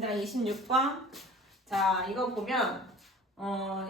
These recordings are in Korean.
자, 26번. 자, 이거 보면, 어,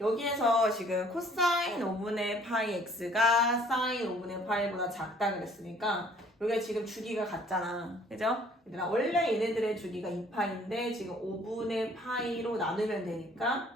여기에서 지금 코사인 5분의 파이 x가 사인 5분의 파이보다 작다 그랬으니까, 여기가 지금 주기가 같잖아. 그죠? 얘들아, 원래 얘네들의 주기가 2파인데, 지금 5분의 파이로 나누면 되니까,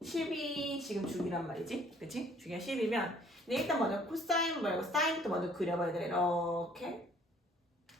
10이 지금 주기란 말이지? 그치? 주기가 10이면, 근데 일단 먼저 코사인 말고 사인부터 먼저 그려봐야 돼. 이렇게.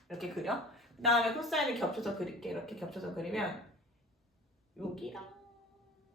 이렇게 그려. 그 다음에 코사인을 겹쳐서 그릴게. 이렇게 겹쳐서 그리면 여기랑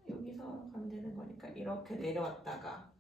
여기서 가면 되는 거니까 이렇게 내려왔다가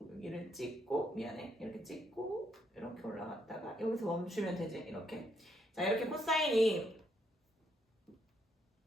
여기를 찍고 미안해. 이렇게 찍고 이렇게 올라갔다가 여기서 멈추면 되지. 이렇게. 자 이렇게 코사인이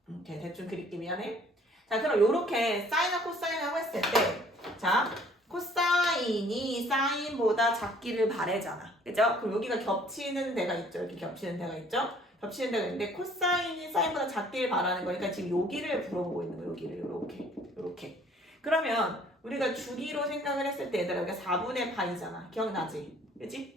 이렇게 대충 그릴게. 미안해. 자 그럼 이렇게 사인하고 코사인하고 했을 때자 코사인이 사인보다 작기를 바래잖아. 그죠? 그럼 여기가 겹치는 데가 있죠? 이렇게 겹치는 데가 있죠 겹치는 데가 있는데 코사인이 사인보다 작기를 바라는 거니까 지금 여기를 물어보고 있는 거예요. 여기를 이렇게 이렇게. 그러면 우리가 주기로 생각을 했을 때 얘들아 여기가 4분의 파이잖아. 기억나지? 그치?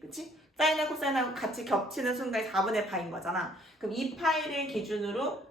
그치? 사인하고 코사인하고 같이 겹치는 순간에 4분의 파인 거잖아. 그럼 이 파이를 기준으로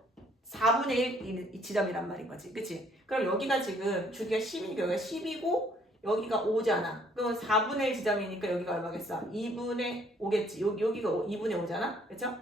4분의 1이 지점이란 말인 거지. 그치? 그럼 여기가 지금 주기가 10이니까 여기가 10이고 여기가 5잖아. 그럼 4분의 1 지점이니까 여기가 얼마겠어? 2분의 5겠지. 여기, 여기가 2분의 5잖아. 그쵸?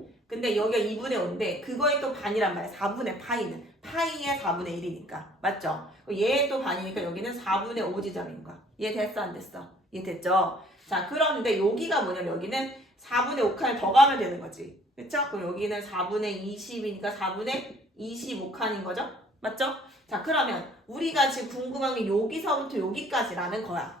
근데 여기가 2분의 5인데 그거의 또 반이란 말이야. 4분의 파이는. 파이의 4분의 1이니까. 맞죠? 얘의 또 반이니까 여기는 4분의 5 지점인 거야. 이해 됐어? 안 됐어? 이해 됐죠? 자, 그런데 여기가 뭐냐면 여기는 4분의 5칸을 더 가면 되는 거지. 그쵸? 그럼 여기는 4분의 20이니까 4분의 25칸인 거죠? 맞죠? 자, 그러면 우리가 지금 궁금한 게 여기서부터 여기까지라는 거야.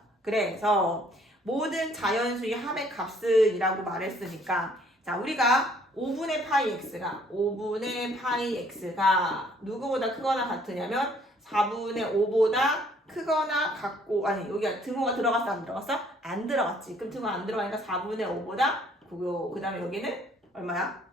그래서 모든 자연수의 합의 값을이라고 말했으니까 자, 우리가 5분의 파이 x가 5분의 파이 x가 누구보다 크거나 같으냐면 4분의 5보다 크거나 같고 아니 여기가 등호가 들어갔어 안 들어갔어? 안 들어갔지. 그럼 등호 안 들어가니까 4분의 5보다 크고요. 그 다음에 여기는 얼마야?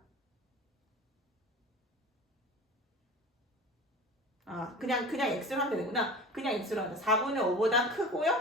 아, 그냥 그냥 x로 하면 되는구나. 그냥 x로 하자. 4분의 5보다 크고요.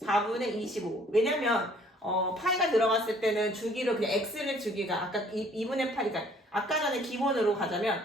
4분의 25. 왜냐면 어, 파이가 들어갔을 때는 주기로 그냥 x를 주기가 아까 2, 분의 파이가 아까 전에 기본으로 가자면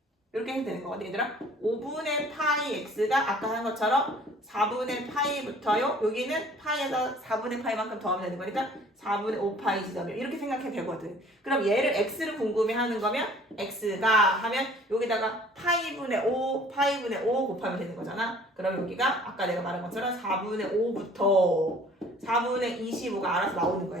이렇게 해도 되는 거거든 얘들아. 5분의 파이 x가 아까 한 것처럼 4분의 파이부터요. 여기는 파이에서 4분의 파이만큼 더하면 되는 거니까 4분의 5파이 지점이요. 이렇게 생각해도 되거든. 그럼 얘를 x를 궁금해 하는 거면 x가 하면 여기다가 파이분의 5 파이분의 5 곱하면 되는 거잖아. 그럼 여기가 아까 내가 말한 것처럼 4분의 5부터 4분의 25가 알아서 나오는 거야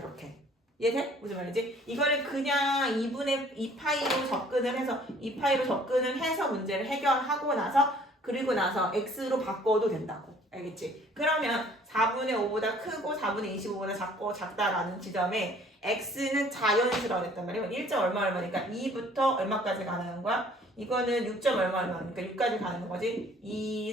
이렇게 이해돼? 무슨 말이지? 이거를 그냥 2분의 2파이로 접근을 해서 2파이로 접근을 해서 문제를 해결하고 나서 그리고 나서 x로 바꿔도 된다고 알겠지? 그러면 4분의 5보다 크고 4분의 25보다 작고 작다라는 지점에 x는 했단 말이에요 1점 얼마 얼마니까 2부터 얼마까지 가는 거야? 이거는 6점 얼마 얼마니까 6까지 가는 거지 2,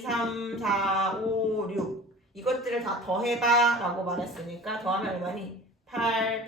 3, 4, 5, 6 이것들을 다 더해봐 라고 말했으니까 더하면 얼마니? 8, 8,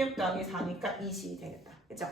16 더하기 4니까 20이 되겠다. 그죠?